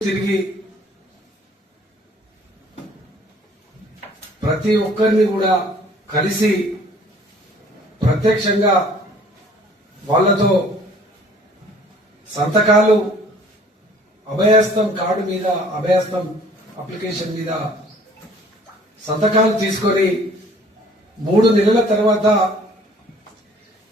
తిరిగి ప్రతి ఒక్కరిని కూడా కలిసి ప్రత్యక్షంగా వాళ్ళతో సంతకాలు అభయస్థం కార్డు మీద అభయస్థం అప్లికేషన్ మీద సంతకాలు తీసుకొని మూడు నెలల తర్వాత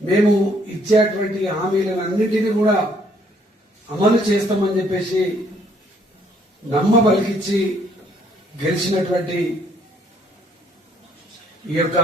మేము ఇచ్చేటువంటి హామీలను అన్నింటినీ కూడా అమలు చేస్తామని చెప్పేసి నమ్మ పలికిచ్చి గెలిచినటువంటి ఈ యొక్క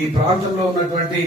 ఈ ప్రాంతంలో ఉన్నటువంటి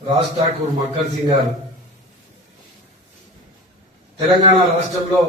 రాజ్ ఠాకూర్ మక్కర్ సింగ్ గారు. తెలంగాణ రాష్ట్రంలో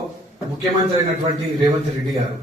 ముఖ్యమంత్రి అయినటువంటి రేవంత్ రెడ్డి గారు.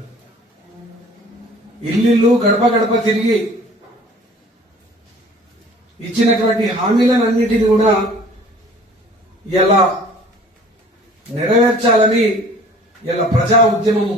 ఇల్లు గడప గడప తిరిగి ఇచ్చినటువంటి హామీలన్నింటినీ కూడా ఇలా నెరవేర్చాలని ఇలా ప్రజా ఉద్యమం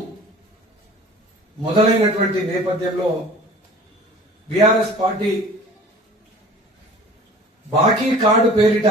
మొదలైనటువంటి నేపథ్యంలో బీఆర్ఎస్ పార్టీ బాకీ కార్డు పేరిట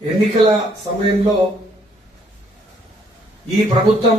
ఎన్నికల సమయంలో ఈ ప్రభుత్వం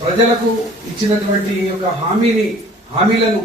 ప్రజలకు ఇచ్చినటువంటి ఈ యొక్క హామీని హామీలను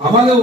అమలు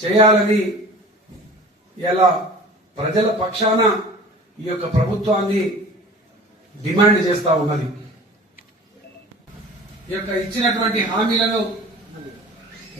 చేయాలని ఇలా ప్రజల పక్షాన ఈ యొక్క ప్రభుత్వాన్ని డిమాండ్ చేస్తా ఉన్నది. ఈ యొక్క ఇచ్చినటువంటి హామీలను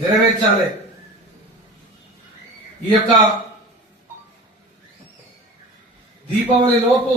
నెరవేర్చాలి. ఈ యొక్క దీపావళి లోపు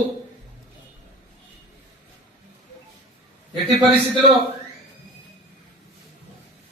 ఎట్టి పరిస్థితిలో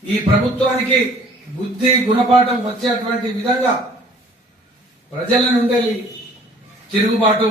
ఈ ప్రభుత్వానికి బుద్ధి గుణపాఠం వచ్చేటువంటి విధంగా ప్రజల నుండి తిరుగుబాటు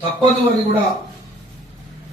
తప్పదు అని కూడా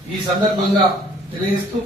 ఈ సందర్భంగా తెలియజేస్తూ